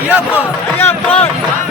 ¡Ayapón! ¡Ayapón!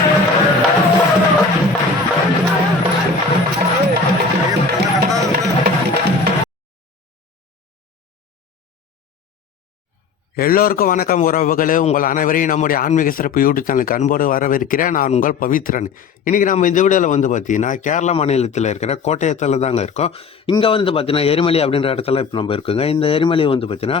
எல்லோருக்கும் வணக்கம் உறவுகளே. உங்கள் அனைவரையும் நம்முடைய ஆன்மீக சிறப்பு யூடியூப் சேனலுக்கு அன்போடு வரவேற்கிறேன். நான் உங்கள் பவித்ரன். இன்றைக்கி நம்ம இந்த வீடியோவில் வந்து பார்த்தீங்கன்னா கேரளா மாநிலத்தில் இருக்கிற கோட்டயத்தில் தாங்க இருக்கோம். இங்கே வந்து பார்த்திங்கன்னா எரிமலை அப்படின்ற இடத்துல இப்போ நம்ம இருக்குங்க. இந்த எரிமலை வந்து பார்த்தீங்கன்னா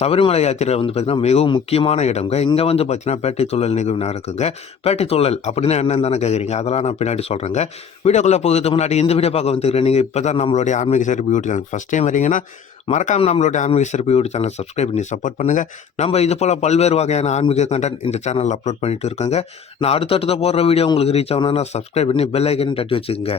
சபரிமலை யாத்திரை வந்து பார்த்தீங்கன்னா மிகவும் முக்கியமான இடம்ங்க. இங்கே வந்து பார்த்திங்கன்னா பேட்டை தொழில் நிகழ்வு நடக்குங்க பேட்டை தொழில் அப்படின்னா என்னன்னு தானே கேட்குறீங்க அதெல்லாம் நான் பின்னாடி சொல்கிறேங்க வீடியோக்குள்ளே போகிறதுக்கு முன்னாடி இந்த வீடியோ பார்க்க வந்துருக்கேன் நீங்கள் இப்போ தான் நம்மளுடைய ஆன்மீக சிறப்பு யூடியூப் சேனல் ஃபஸ்ட் டைம் வரீங்கன்னா மறக்காமல் நம்மளுடைய ஆன்மீக சிறப்பு யூடியூப் சேனலை சப்ஸ்கிரைப் பண்ணி சப்போர்ட் பண்ணுங்கள் நம்ம இது போல் பல்வேறு வகையான ஆன்மீக கண்டென்ட் இந்த சேனலில் அப்லோட் பண்ணிட்டு இருக்காங்க. நான் அடுத்தடுத்த போடுற வீடியோ உங்களுக்கு ரீச் ஆகணும்னா சப்ஸ்கிரைப் பண்ணி பெல் ஐக்கன் தட்டி வச்சுக்கோங்க.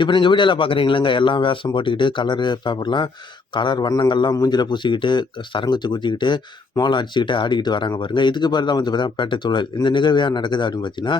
இப்போ நீங்கள் வீடியோவில் பார்க்குறீங்களேங்க எல்லாம் வேஷம் போட்டுக்கிட்டு கலரு பேப்பர்லாம் கலர் வண்ணங்கள்லாம் மூஞ்சில் பூசிக்கிட்டு சரங்குத்தி குத்திக்கிட்டு மோளம் அடிச்சுக்கிட்டு ஆடிக்கிட்டு வராங்க பாருங்கள் இதுக்கு பேர் தான் வந்து பார்த்தீங்கன்னா பேட்டை தொழில் இந்த நிகழ்வு ஏன் நடக்குது அப்படின்னு பார்த்தீங்கன்னா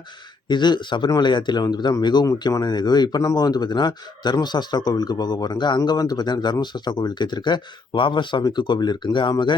இது சபரிமலை யாத்திரையில் வந்து பார்த்தீங்கன்னா மிகவும் முக்கியமான நிகழ்வு. இப்போ நம்ம வந்து பார்த்தீங்கன்னா தர்மசாஸ்திரா கோவிலுக்கு போக போகிறோங்க அங்கே வந்து பார்த்தீங்கன்னா தர்மசாஸ்திரா கோவிலுக்கு எதிர்க்க வாபர் சாமிக்கு கோவில் இருக்குங்க. ஆமாங்க.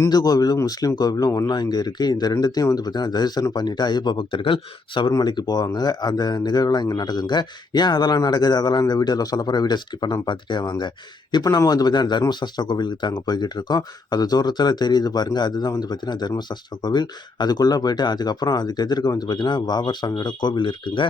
இந்து கோவிலும் முஸ்லீம் கோவிலும் ஒன்றா இங்கே இருக்குது இந்த ரெண்டுத்தையும் வந்து பார்த்தீங்கன்னா தரிசனம் பண்ணிவிட்டு ஐயப்ப பக்தர்கள் சபரிமலைக்கு போவாங்க. அந்த நிகழ்வுலாம் இங்கே நடக்குங்க. ஏன் அதெல்லாம் நடக்குது? அதெல்லாம் இந்த வீடியோவில் சொல்ல போகிற வீடியோ ஸ்கிப் பண்ணாமல் பார்த்துட்டே வாங்க. இப்போ நம்ம வந்து பார்த்தீங்கன்னா தர்மசாஸ்திரா கோவிலுக்கு தாங்க போய்கிட்டு இருக்கோம். அது தூரத்தில் தெரியுது பாருங்கள் அதுதான் வந்து பார்த்தீங்கன்னா தர்மசாஸ்திரா கோவில். அதுக்குள்ளே போயிட்டு அதுக்கப்புறம் அதுக்கு எதிர்க்க வந்து பார்த்தீங்கன்னா வாவர் சாமியோட கோவில் இருக்குங்க.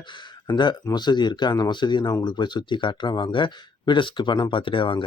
அந்த மசூதி இருக்குது அந்த மசூதியை நான் உங்களுக்கு போய் சுற்றி காட்டுறேன். வாங்க. வீடியோ ஸ்கிப் பண்ணாமல் பார்த்துட்டே வாங்க.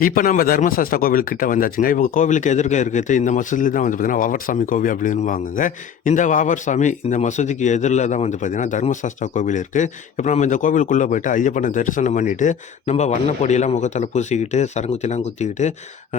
இப்போ நம்ம தர்மசாஸ்திரா கோவிலுக்கிட்ட வந்தாச்சுங்க. இப்போ கோவிலுக்கு எதிர்க்க இருக்கிறது இந்த மசூதி தான் வந்து பார்த்தீங்கன்னா வாவர் சாமி கோவில் அப்படின்னு வாங்குங்க இந்த வாவர் சாமி இந்த மசூதிக்கு எதிரில் தான் வந்து பார்த்தீங்கன்னா தர்மசாஸ்திரா கோவில் இருக்குது இப்போ நம்ம இந்த கோவிலுக்குள்ளே போயிட்டு ஐயப்பனை தரிசனம் பண்ணிவிட்டு நம்ம வண்ணப்பொடியெல்லாம் முகத்தில் பூசிக்கிட்டு சரங்குத்திலாம் குத்திக்கிட்டு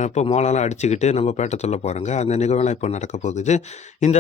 இப்போ மோளெல்லாம் அடிச்சுக்கிட்டு நம்ம பேட்டத்துள்ள போகிறோங்க அந்த நிகழ்வெல்லாம் இப்போ நடக்க போகுது. இந்த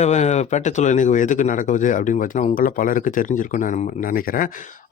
பேட்டத்துள்ள நிகழ்வு எதுக்கு நடக்குது அப்படின்னு பார்த்தீங்கன்னா உங்களை பலருக்கு தெரிஞ்சிருக்கும்னு நான் நினைக்கிறேன்.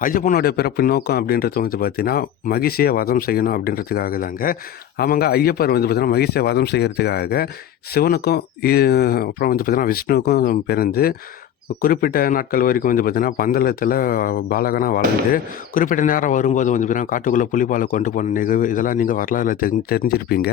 ஐயப்பனுடைய பிறப்பு நோக்கம் அப்படின்றது வந்து பார்த்தீங்கன்னா மகிழ்ச்சியை வதம் செய்யணும் அப்படின்றதுக்காக தாங்க ஆமாங்க ஐயப்பர் வந்து பார்த்தீங்கன்னா மகிஷை வதம் செய்கிறதுக்காக சிவனுக்கும் அப்புறம் வந்து பார்த்தீங்கன்னா விஷ்ணுவுக்கும் பிறந்து குறிப்பிட்ட நாட்கள் வரைக்கும் வந்து பார்த்தீங்கன்னா பந்தளத்தில் பாலகனாக வளர்ந்து குறிப்பிட்ட நேரம் வரும்போது வந்து பார்த்தீங்கன்னா காட்டுக்குள்ளே புலிப்பாலை கொண்டு போன நிகழ்வு இதெல்லாம் நீங்கள் வரலாறுல தெரி தெரிஞ்சிருப்பீங்க.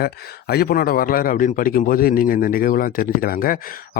ஐயப்பனோட வரலாறு அப்படின்னு படிக்கும்போது நீங்கள் இந்த நிகழ்வுலாம் தெரிஞ்சுக்கலாங்க.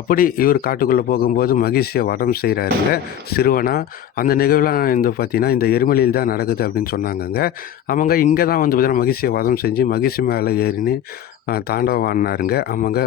அப்படி இவர் காட்டுக்குள்ளே போகும்போது மகிழ்ச்சியை வடம் செய்கிறாருங்க சிறுவனா அந்த நிகழ்வுலாம் இந்த பார்த்தீங்கன்னா இந்த எருமலையில் தான் நடக்குது அப்படின்னு சொன்னாங்கங்க. அவங்க இங்கே தான் வந்து பார்த்தீங்கன்னா மகிழ்ச்சியை வதம் செஞ்சு மகிழ்ச்சி மேலே ஏறினு தாண்டவம் ஆடினாருங்க அவங்க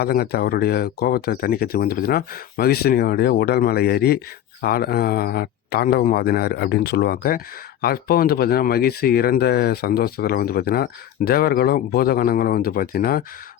ஆதங்கத்தை அவருடைய கோபத்தை தணிக்கிறதுக்கு வந்து பார்த்தீங்கன்னா மகிஷினியோடைய உடல் மலை ஏறி ஆட தாண்டவம் ஆதினார் அப்படின்னு சொல்லுவாங்க. அப்போ வந்து பார்த்திங்கன்னா மகிழ்ச்சி இறந்த சந்தோஷத்தில் வந்து பார்த்திங்கன்னா தேவர்களும் பூதகணங்களும் வந்து பார்த்திங்கன்னா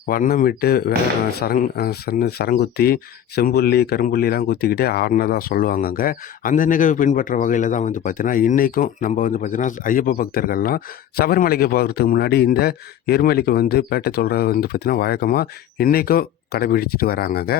வண்ணம் விட்டு வே சரங் சன் சன்னு சரங்குத்தி செம்புள்ளி கரும்புள்ளிலாம் குத்திக்கிட்டு ஆடினதாக சொல்லுவாங்கங்க. அந்த நிகழ்வு பின்பற்ற வகையில் தான் வந்து பார்த்தீங்கன்னா இன்றைக்கும் நம்ம வந்து பார்த்திங்கன்னா ஐயப்ப பக்தர்கள்லாம் சபரிமலைக்கு போகிறதுக்கு முன்னாடி இந்த எருமலைக்கு வந்து பேட்டை சொல்கிறது வந்து பார்த்திங்கன்னா வழக்கமாக இன்றைக்கும் கடைபிடிச்சிட்டு வராங்கங்க.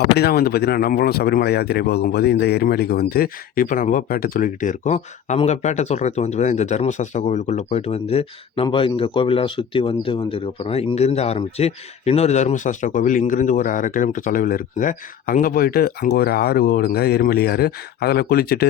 அப்படி தான் வந்து பார்த்திங்கன்னா நம்மளும் சபரிமலை யாத்திரை போகும்போது இந்த எரிமலைக்கு வந்து இப்போ நம்ம பேட்டை சொல்லிக்கிட்டு இருக்கோம். அவங்க பேட்டை சொல்கிறது வந்து பார்த்தீங்கன்னா இந்த தர்மசாஸ்திரா கோவிலுக்குள்ளே போயிட்டு வந்து நம்ம இங்கே கோவிலாக சுற்றி வந்து வந்ததுக்கப்புறம் இங்கேருந்து ஆரம்பித்து இன்னொரு தர்மசாஸ்திரா கோவில் இங்கேருந்து ஒரு அரை கிலோமீட்டர் தொலைவில் இருக்குங்க. அங்கே போயிட்டு அங்கே ஒரு ஆறு ஓடுங்க எரிமலை ஆறு. அதில் குளிச்சுட்டு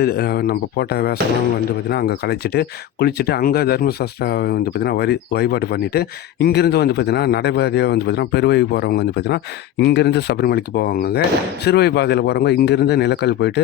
நம்ம போட்ட வேஷம்லாம் வந்து பார்த்திங்கன்னா அங்கே கலைச்சிட்டு குளிச்சுட்டு அங்கே தர்மசாஸ்திரா வந்து பார்த்திங்கன்னா வரி வழிபாடு பண்ணிவிட்டு இங்கேருந்து வந்து பார்த்திங்கன்னா நடைபாதையாக வந்து பார்த்திங்கன்னா பெருவை போகிறவங்க வந்து பார்த்திங்கன்னா இங்கேருந்து சபரிமலைக்கு போவாங்க போவாங்க. சிறுவை பாதையில் போகிறவங்க இங்கேருந்து நிலக்கல் போயிட்டு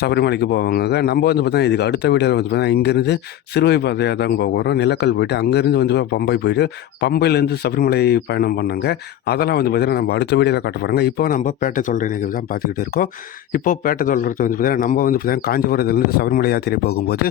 சபரிமலைக்கு போவாங்கங்க. நம்ம வந்து பார்த்தீங்கன்னா இதுக்கு அடுத்த வீடியோவில் வந்து பார்த்தீங்கன்னா இங்கேருந்து சிறுவை பாதையாக தான் போக போகிறோம் நிலக்கல் போயிட்டு அங்கேருந்து வந்து பம்பை போயிட்டு பம்பையிலேருந்து சபரிமலை பயணம் பண்ணாங்க. அதெல்லாம் வந்து பார்த்தீங்கன்னா நம்ம அடுத்த வீடியோவில் காட்ட போகிறாங்க இப்போ நம்ம பேட்டை தொல்ற நிகழ்வு தான் பார்த்துக்கிட்டு இருக்கோம். இப்போ பேட்டை தொல்றது வந்து பார்த்தீங்கன்னா நம்ம வந்து பார்த்தீங்கன்னா காஞ்சிபுரத்துலேருந்து சபரிமலை யாத்திரை போகும்போது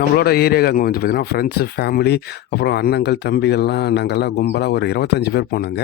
நம்மளோட ஏரியாவுக்கு அங்கே வந்து பார்த்திங்கன்னா ஃப்ரெண்ட்ஸு ஃபேமிலி அப்புறம் அண்ணங்கள் தம்பிகள்லாம் நாங்கள்லாம் கும்பலாக ஒரு இருபத்தஞ்சி பேர் போனாங்க.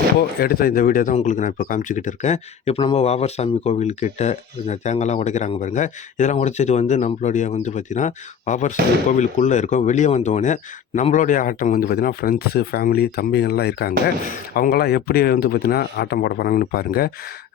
அப்போது எடுத்த இந்த வீடியோ தான் உங்களுக்கு நான் இப்போ காமிச்சிக்கிட்டு இருக்கேன். இப்போ நம்ம வாவர் சாமி கோவில்கிட்ட இந்த தேங்காய்லாம் உடைக்கிறாங்க பாருங்கள் இதெல்லாம் உடைச்சிட்டு வந்து நம்மளுடைய வந்து பார்த்திங்கன்னா வாவர் சாமி கோவிலுக்குள்ளே இருக்கும். வெளியே வந்தோடனே நம்மளுடைய ஆட்டம் வந்து பார்த்திங்கன்னா ஃப்ரெண்ட்ஸு ஃபேமிலி தம்பிகள்லாம் இருக்காங்க. அவங்களாம் எப்படி வந்து பார்த்திங்கன்னா ஆட்டம் போட போகிறாங்கன்னு பாருங்கள்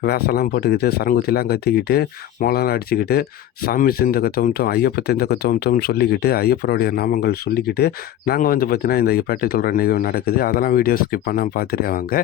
வேஷம்லாம் போட்டுக்கிட்டு சரங்குத்திலாம் கத்திக்கிட்டு மோளம்லாம் அடிச்சுக்கிட்டு சாமி சிந்த கத்தவம்த்தம் ஐயப்ப திந்த கத்தவம்த்தம்னு சொல்லிக்கிட்டு ஐயப்பருடைய நாமங்கள் சொல்லிக்கிட்டு நாங்கள் வந்து பார்த்திங்கன்னா இந்த பேட்டை சொல்கிற நிகழ்வு நடக்குது. அதெல்லாம் வீடியோ ஸ்கிப் பண்ணாமல் பார்த்துட்டே வாங்க.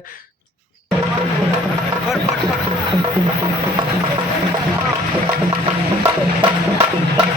சாமி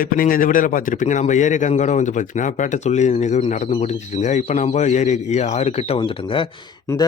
ஒருவேளை இப்போ நீங்கள் இந்த வீடியோவில் பார்த்துருப்பீங்க. நம்ம ஏரி கங்கோட வந்து பார்த்தீங்கன்னா பேட்டை துள்ளி நிகழ்வு நடந்து முடிஞ்சிச்சுங்க இப்போ நம்ம ஏரி ஏ- ஆறு கிட்ட வந்துட்டோங்க. இந்த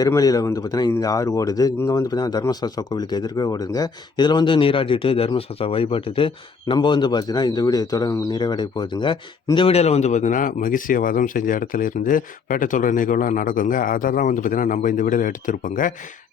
எருமலியில் வந்து பார்த்திங்கன்னா இங்கே ஆறு ஓடுது. இங்கே வந்து பார்த்திங்கன்னா தர்மசாஸ்தா கோவிலுக்கு எதிர்க்கே ஓடுதுங்க. இதில் வந்து நீராட்டிட்டு தர்மசாஸ்தா வழிபட்டுட்டு நம்ம வந்து பார்த்தீங்கன்னா இந்த வீடியோ தொடர்ந்து நிறைவடைய போகுதுங்க. இந்த வீடியோவில் வந்து பார்த்தீங்கன்னா மகிழ்ச்சியை வதம் செஞ்ச இடத்துல இருந்து பேட்டை சொல்கிற நிகழ்வுலாம் நடக்குங்க. அதெல்லாம் வந்து பார்த்திங்கன்னா நம்ம இந்த வீடியோவில் எடுத்திருப்போங்க.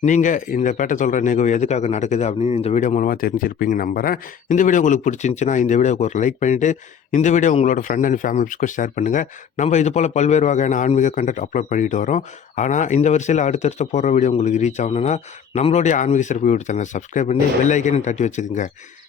நீங்கள் இந்த பேட்டை சொல்கிற நிகழ்வு எதுக்காக நடக்குது அப்படின்னு இந்த வீடியோ மூலமாக தெரிஞ்சிருப்பீங்க நம்புகிறேன் இந்த வீடியோ உங்களுக்கு பிடிச்சிருந்துச்சுன்னா இந்த வீடியோக்கு ஒரு லைக் பண்ணிவிட்டு இந்த வீடியோ உங்களோட ஃப்ரெண்ட் அண்ட் ஃபேமிலிஸ்க்கும் ஷேர் பண்ணுங்கள் நம்ம இது போல் பல்வேறு வகையான ஆன்மீக கண்டென்ட் அப்லோட் பண்ணிட்டு வரோம். ஆனால் இந்த வரிசையில் அடுத்தடுத்த போடுற வீடியோ உங்களுக்கு ரீச் ஆகணும்னா நம்மளுடைய ஆன்மீக சிறப்பு வீடு சேனலை சப்ஸ்கிரைப் பண்ணி பெல் ஐக்கனை தட்டி வச்சுக்கோங்க.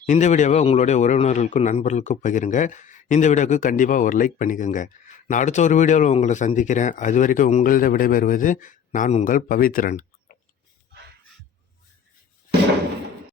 இந்த வீடியோவை உங்களுடைய உறவினர்களுக்கும் நண்பர்களுக்கும் பகிருங்க. இந்த வீடியோவுக்கு கண்டிப்பாக ஒரு லைக் பண்ணிக்கோங்க. நான் அடுத்த ஒரு வீடியோவில் உங்களை சந்திக்கிறேன். அது வரைக்கும் உங்களது விடைபெறுவது நான் உங்கள் பவித்ரன்.